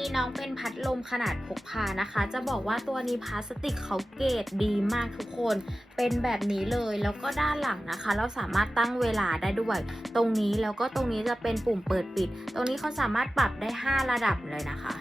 นี้น้องเป็นพัดลมขนาดพกพานะคะ จะบอกว่าตัวนี้พลาสติกเขาเกรดดีมากทุกคน เป็นแบบนี้เลยแล้วก็ด้านหลังนะคะ เราสามารถตั้งเวลาได้ด้วย ตรงนี้แล้วก็ตรงนี้จะเป็นปุ่มเปิดปิด ตรงนี้เขาสามารถปรับได้ 5 ระดับเลยนะคะ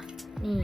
นี่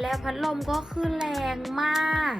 แล้วพัดลมก็คือแรงมาก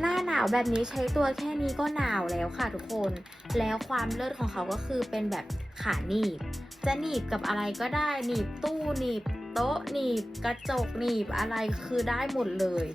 หน้าหนาวแบบนี้ใช้ตัวแค่นี้ก็หนาวแล้วค่ะทุกคน แล้วความเลิศของเขาก็คือเป็นแบบขาหนีบ จะหนีบกับอะไรก็ได้ หนีบตู้หนีบโต๊ะหนีบกระจกหนีบอะไรคือได้หมดเลย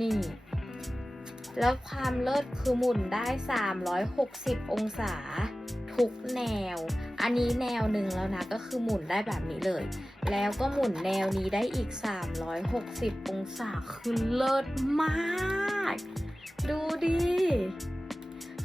นี่ แล้วความเลิศคือหมุนได้ 360 องศา ทุกแนว อันนี้แนวหนึ่งแล้วนะ ก็คือหมุนได้แบบนี้เลย แล้วก็หมุนแนวนี้ได้อีก 360 องศาคือเลิศมาก ดูดิ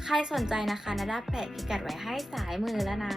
ใครสนใจนะคะนาดาแปะพิกัดไว้ให้สายมือแล้วนะ